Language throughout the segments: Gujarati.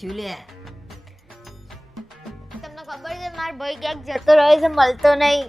થયું લે તમને ખબર છે મારો ભાઈ ક્યાંક જતો રહ્યો છે મળતો નહીં.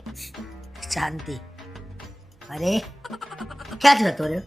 શાંતિ. અરે ક્યાં જતો રહ્યો?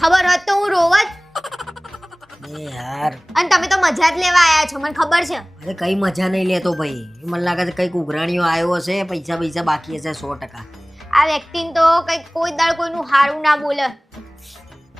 ખબર હોત તો હું રોવત એ યાર. અને તમે તો મજા જ લેવા આયા છો મને ખબર છે. અરે કઈ મજા નહીં લેતો ભાઈ. મને લાગે છે કંઈક ઉઘરાણીઓ આવ્યો હશે પૈસા પૈસા બાકી હશે સો ટકા. આ વ્યક્તિને તો કઈ કોઈ દાળ કોઈનું હારું ના બોલે.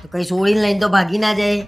તો કઈ છોડીને લઈને તો ભાગી ના જાય.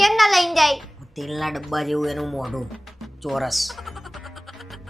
કેમ ના લઈને જાય? તેલના ડબ્બા જેવું એનું મોઢું ચોરસ.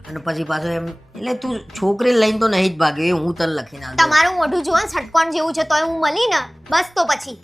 અને પછી પાછો એમ એટલે તું છોકરી લઈને તો નહીં જ ભાગ્યો એ હું તને લખીને આલું તમારું મોઢું જુઓ છટકોણ જેવું છે તોય હું મળી ને. બસ તો પછી.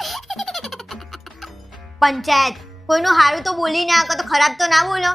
પંચાયત કોઈનું હારું તો બોલી ના તો ખરાબ તો ના બોલો.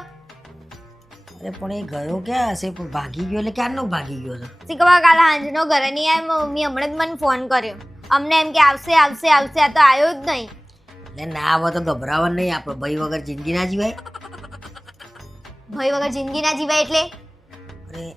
અરે પણ એ ગયો ક્યાં હશે? પણ ભાગી ગયો એટલે ક્યારનો ભાગી ગયો છે? શીખવા કાલે હાંજનો ઘરે નહીં આવ્યો મમ્મી હમણાં જ મને ફોન કર્યો. અમને એમ કે આવશે આવશે આવશે આ તો આવ્યો જ નહીં. એટલે ના આવે તો ગભરાવાનું નહીં આપણે ભય વગર જિંદગી ના જીવાય. ભય વગર જિંદગી ના જીવાય એટલે? અરે.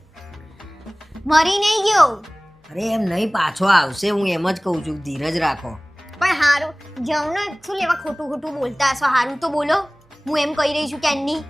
મરી નહીં ગયો? અરે એમ નહીં પાછો આવશે હું એમ જ કહું છું ધીરજ રાખો. પણ હારું જાઉં ને શું લેવા ખોટું ખોટું બોલતા હશો? હારું તો બોલો. હું એમ કહી રહી છું કે એમની.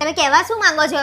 તમે કહેવા શું માંગો છો?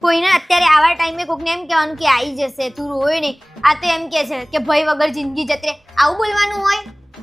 કોઈને અત્યારે આવા ટાઈમે કોકને એમ કહેવાનું કે આવી જશે તું રોય નહીં. આ તો એમ કે છે કે ભય વગર જિંદગી જતરે. આવું બોલવાનું હોય?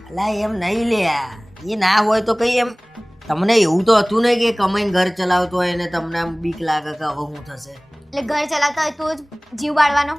અલા એમ નહીં લે. એ ના હોય તો કઈ એમ. તમને એવું તો હતું ને કે કમાઈને ઘર ચલાવતો હોય ને તમને આમ બીક લાગે કે હવે શું થશે. એટલે ઘર ચલાવતા હોય તો જ જીવ બાળવાનો.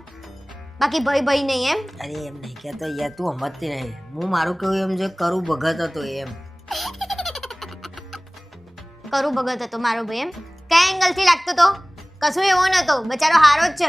બાકી ભય ભય નહીં એમ. અરે એમ નહીં કહેતો યાર તું સમજતી નહીં. હું મારું કેવું એમ જે કરું ભગત હતો એમ. કરું ભગત હતો મારો ભાઈ એમ. કયા એંગલથી લાગતો તો? કશું એવો નતો બચારો હારો જ છે.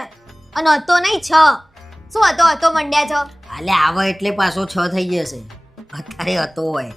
અને હતો નહીં છ. શું હતો? હતો મંડ્યા છો. આલે આવો એટલે પાછો છ થઈ જશે. અત્યારે હતો હોય.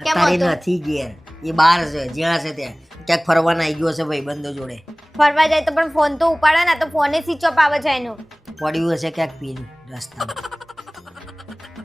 અત્યારે નથી ગેર એ બહાર છે જ્યાં છે ત્યાં. ક્યાંક ફરવાના આવી ગયો છે ભાઈ બંધો જોડે. ફરવા જાય તો પણ ફોન તો ઉપાડે ને તો ફોને સ્વિચ ઓફ આવે છે એનો. પડ્યું હશે ક્યાંક પીન રસ્તામાં.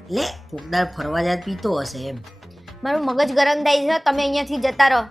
લે કોકદાર ફરવા જાય પીતો હશે એમ. મારું મગજ ગરમ થાય છે તમે અહીંયાથી જતા રહો.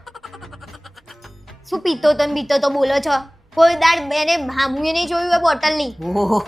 શું પીતો તો ને પીતો તો બોલો છો. કોઈ દાડ બેને હામુએ નહીં જોયું હોય બોટલની? ઓહો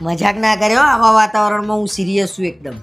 મજાક ના કર્યો આવા વાતાવરણમાં હું સિરિયસ છું એકદમ.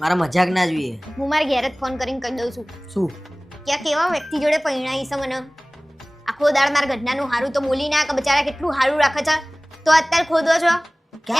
મારા મજાક ના જોઈએ. હું મારા ઘેર જ ફોન કરીને કહી દઉં છું. શું? કે આ કેવા વ્યક્તિ જોડે પરિણાઈ છે મને? આખો દાળ મારા ઘટનાનું હારું તો બોલી ના કે બચારા કેટલું હારું રાખે છે? તો અત્યારે ખોદો છો.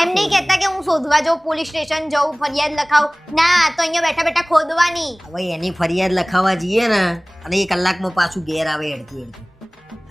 એમ નહીં? કહેતા કે હું શોધવા જાઉં પોલીસ સ્ટેશન જાઉં ફરિયાદ લખાવ. ના તો અહીંયા બેઠા બેઠા ખોદવાની. હવે એની ફરિયાદ લખાવા જઈએ ને અને એ કલાકમાં પાછું ઘેર આવે હેડતું હેડતું.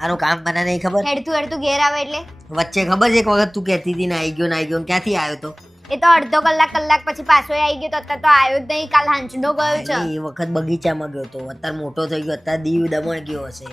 આનું કામ મને નહીં ખબર? હેડતું હેડતું ઘેર આવે એટલે? વચ્ચે ખબર છે એક વખત તું કહેતી હતી ને આવી ગયો ને આવી ગયો ને ક્યાંથી આવ્યો તો? એ તો અડધો કલાક કલાક પછી પાછો આવી ગયો તો અત્યારે તો આવ્યો જ નહીં કાલ હાંચડો ગયો છે. એ વખત બગીચામાં ગયો તો. અત્યારે મોટો થઈ ગયો અત્યારે દીવ દમણ ગયો હશે.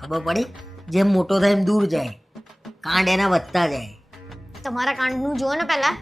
ખબર પડી? જેમ મોટો થાય એમ દૂર જાય. કાંડ એના વધતા જાય. તમારા કાંડનું જુઓ ને પહેલા.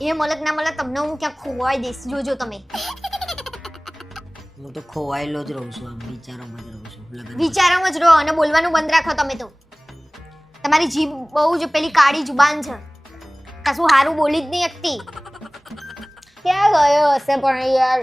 એ મલક ના મલક તમને હું ક્યાં ખોવાઈ દઈશ. જોજો તમે. હું તો ખોવાયેલો જ રહું છું આમ વિચારોમાં જ રહું છું વિચારોમાં જ રહો અને બોલવાનું બંધ રાખો તમે તો. તમારી જીભ બહુ જ પેલી કાળી જુબાન છે. કશું સારું બોલી જ નહીં શકતી. ક્યાં ગયો હશે પણ યાર?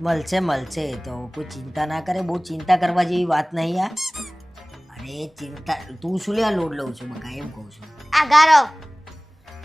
મળશે મળશે એ તો કોઈ ચિંતા ના કરે બહુ ચિંતા કરવા જેવી વાત નહીં આ. અરે ચિંતા તું શું લે લોડ લઉં છું? બકા એમ કહું છું. આ ગારો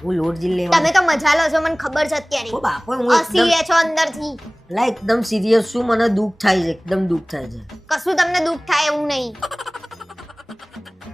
હું લોડ જી લેવા તમે તો મજા લો છો મને ખબર છે અત્યારે. ઓ બાપો હું રહ્યા છો અંદરથી. લા એકદમ સિરિયસ છું મને દુઃખ થાય છે એકદમ દુઃખ થાય છે. કશું તમને દુઃખ થાય એવું નહીં.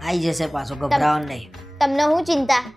આવી જશે પાછો ગભરાવાનું નહીં. તમને હું ચિંતા?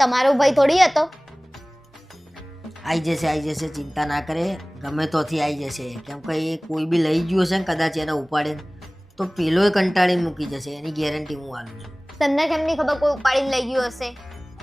તમારો ભાઈ થોડી હતો? આવી જશે આવી જશે ચિંતા ના કરે. ગમે તોથી આવી જશે. કેમ કે એ કોઈ બી લઈ ગયું હશે ને કદાચ એને ઉપાડે તો પેલોય કંટાળીને મૂકી જશે. એની ગેરંટી હું આલું છું. તમને કેમ નહીં ખબર કોઈ ઉપાડીને લઈ ગયું હશે?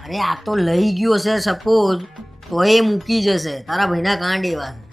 અરે આ તો લઈ ગયો હશે સપોઝ તો એ મૂકી જશે. તારા ભાઈના કાંડ એવા છે.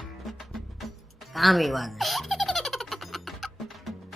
કામ એવા છે.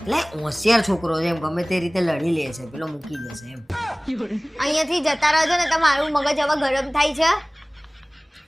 એટલે હોશિયાર છોકરો છે એમ ગમે તે રીતે લડી લે છે પેલો મૂકી જશે એમ. અહીંયાથી જતા રહેજો ને તમારું મગજ હવે ગરમ થાય છે.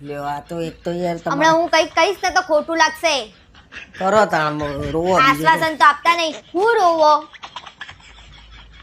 લ્યો આ તો એક તો યાર હમણાં હું કઈ કહીશ ને તો ખોટું લાગશે. કરો તાણ રોવો આશ્વાસન તો આપતા નહીં. હું રોવો?